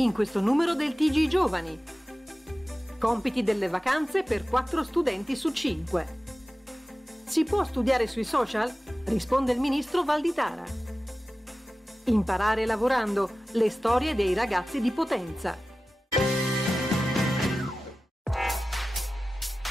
in questo numero del TG Giovani. Compiti delle vacanze per 4 studenti su 5. Si può studiare sui social? Risponde il ministro Valditara. Imparare lavorando, le storie dei ragazzi di Potenza.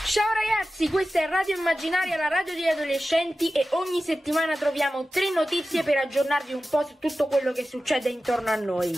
Ciao ragazzi, questa è Radio Immaginaria, la radio degli adolescenti e ogni settimana troviamo tre notizie per aggiornarvi un po' su tutto quello che succede intorno a noi.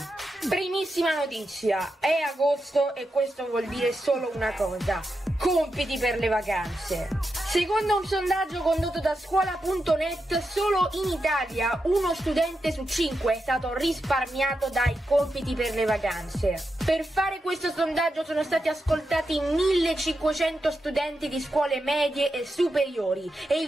Primissima notizia, è agosto e questo vuol dire solo una cosa, compiti per le vacanze. Secondo un sondaggio condotto da scuola.net, solo in Italia uno studente su cinque è stato risparmiato dai compiti per le vacanze. Per fare questo sondaggio sono stati ascoltati 1500 studenti di scuole medie e superiori e il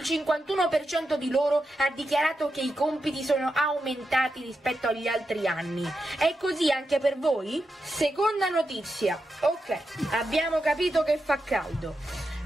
51% di loro ha dichiarato che i compiti sono aumentati rispetto agli altri anni. È così anche per voi? Seconda notizia. Ok, abbiamo capito che fa caldo. caldo.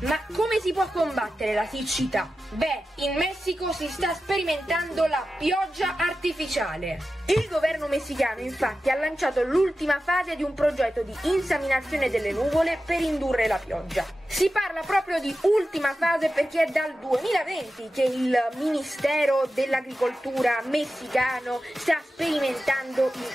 Ma come si può combattere la siccità? Beh, in Messico si sta sperimentando la pioggia artificiale. Il governo messicano infatti ha lanciato l'ultima fase di un progetto di insaminazione delle nuvole per indurre la pioggia. Si parla proprio di ultima fase perché è dal 2020 che il Ministero dell'Agricoltura messicano sta sperimentando il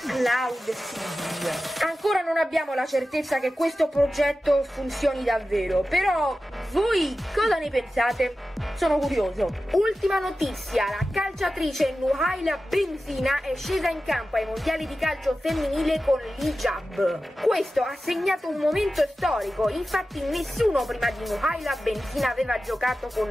cloud seeding. Ancora non abbiamo la certezza che questo progetto funzioni davvero, però voi cosa ne pensate? Sono curioso. Ultima notizia, la calciatrice Nuhaila Benzina è scesa in campo ai mondiali di calcio femminile con l'hijab. Questo ha segnato un momento storico, infatti nessuno prima di Nuhaila Benzina aveva giocato con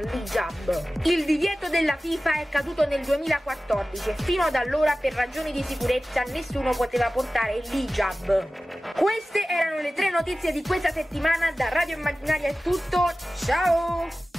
l'hijab. Il divieto della FIFA è caduto nel 2014 e fino ad allora per ragioni di sicurezza nessuno poteva portare l'hijab. Queste erano le tre notizie di questa settimana da Radio Immaginaria è tutto. Ciao!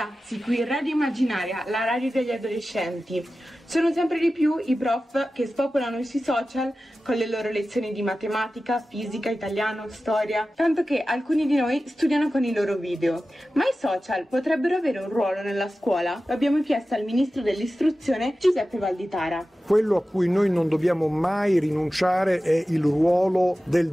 Ragazzi, qui Radio Immaginaria, la radio degli adolescenti. Sono sempre di più i prof che spopolano sui social con le loro lezioni di matematica, fisica, italiano, storia, tanto che alcuni di noi studiano con i loro video. Ma i social potrebbero avere un ruolo nella scuola? Lo abbiamo chiesto al ministro dell'istruzione Giuseppe Valditara. Quello a cui noi non dobbiamo mai rinunciare è il ruolo del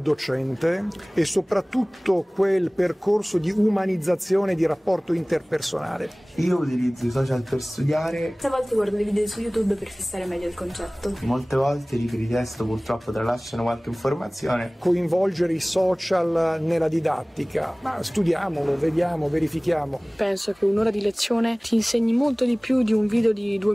docente e soprattutto quel percorso di umanizzazione di rapporto interpersonale. Io utilizzo i social per studiare. Molte volte guardo dei video su YouTube per fissare meglio il concetto. Molte volte i libri di testo purtroppo tralasciano qualche informazione. Coinvolgere i social nella didattica, ma studiamolo, vediamo, verifichiamo. Penso che un'ora di lezione ti insegni molto di più di un video di due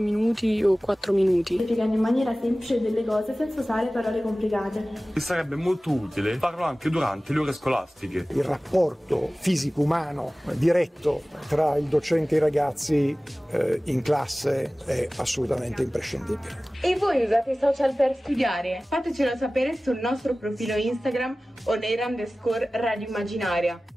minuti o quattro minuti. Spiegano in maniera semplice delle cose senza usare parole complicate. E sarebbe molto utile farlo anche durante le ore scolastiche. Il rapporto fisico-umano diretto tra il docente e i ragazzi eh, in classe è assolutamente imprescindibile. E voi usate i social per studiare? Fatecelo sapere sul nostro profilo Instagram o nei underscore Radio Immaginaria.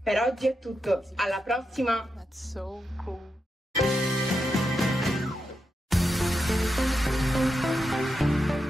Per oggi è tutto, alla prossima!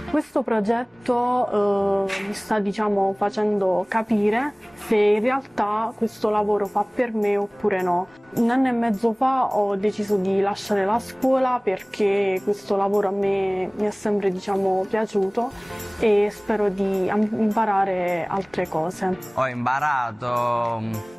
Questo progetto eh, mi sta diciamo, facendo capire se in realtà questo lavoro fa per me oppure no. Un anno e mezzo fa ho deciso di lasciare la scuola perché questo lavoro a me mi è sempre diciamo, piaciuto e spero di imparare altre cose. Ho imparato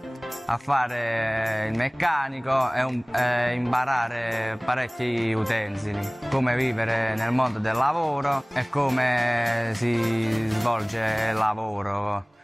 a fare il meccanico e, un, e, imparare parecchi utensili, come vivere nel mondo del lavoro e come si svolge il lavoro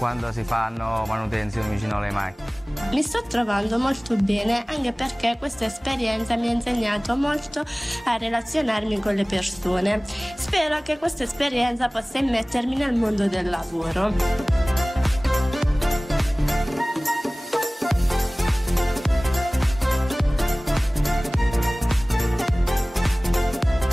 quando si fanno manutenzioni vicino alle macchine. Mi sto trovando molto bene anche perché questa esperienza mi ha insegnato molto a relazionarmi con le persone. Spero che questa esperienza possa immettermi nel mondo del lavoro.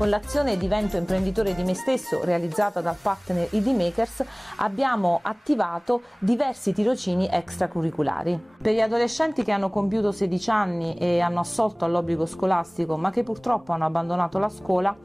Con l'azione Divento imprenditore di me stesso realizzata dal partner ID Makers abbiamo attivato diversi tirocini extracurriculari. Per gli adolescenti che hanno compiuto 16 anni e hanno assolto all'obbligo scolastico ma che purtroppo hanno abbandonato la scuola,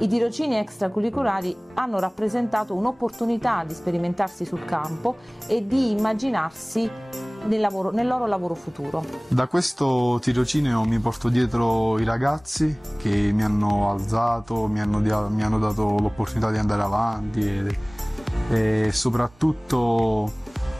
i tirocini extracurriculari hanno rappresentato un'opportunità di sperimentarsi sul campo e di immaginarsi nel, lavoro, nel, loro lavoro futuro. Da questo tirocinio mi porto dietro i ragazzi che mi hanno alzato, mi hanno, mi hanno dato l'opportunità di andare avanti e, e soprattutto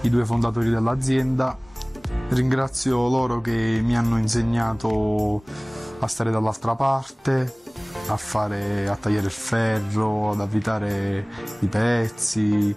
i due fondatori dell'azienda. Ringrazio loro che mi hanno insegnato a stare dall'altra parte, a, fare, a tagliare il ferro, ad avvitare i pezzi,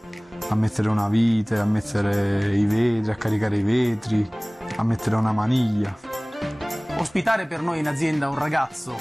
a mettere una vite, a mettere i vetri, a caricare i vetri, a mettere una maniglia. Ospitare per noi in azienda un ragazzo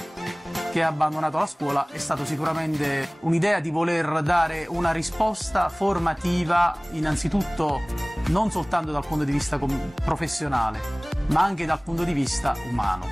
che ha abbandonato la scuola è stato sicuramente un'idea di voler dare una risposta formativa innanzitutto non soltanto dal punto di vista professionale, ma anche dal punto di vista umano.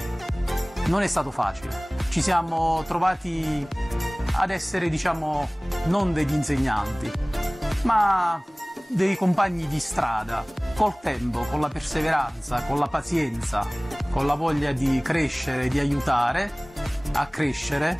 Non è stato facile. Ci siamo trovati ad essere, diciamo, non degli insegnanti, ma dei compagni di strada. Col tempo, con la perseveranza, con la pazienza, con la voglia di crescere, di aiutare a crescere,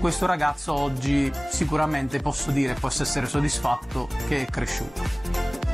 questo ragazzo oggi sicuramente posso dire, posso essere soddisfatto che è cresciuto.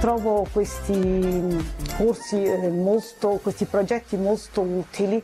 Trovo questi corsi eh, molto, questi progetti molto utili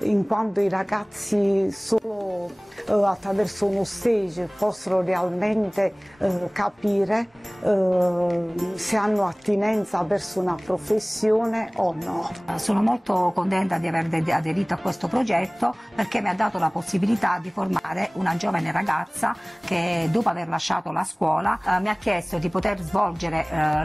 in quanto i ragazzi solo eh, attraverso uno stage possono realmente eh, capire eh, se hanno attinenza verso una professione o no. Sono molto contenta di aver aderito a questo progetto perché mi ha dato la possibilità di formare una giovane ragazza che dopo aver lasciato la scuola eh, mi ha chiesto di poter svolgere eh,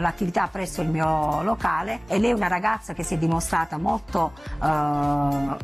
l'attività presso il mio locale e lei è una ragazza che si è dimostrata molto, eh,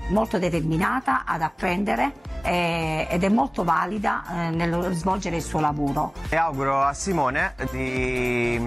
molto determinata ad apprendere eh, ed è molto valida eh, nel svolgere il suo lavoro. E auguro a Simone di,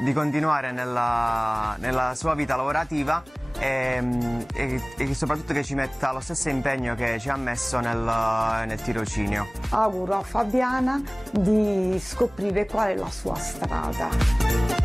di continuare nella, nella, sua vita lavorativa e, e, e, soprattutto che ci metta lo stesso impegno che ci ha messo nel, nel tirocinio. Auguro a Fabiana di scoprire qual è la sua strada.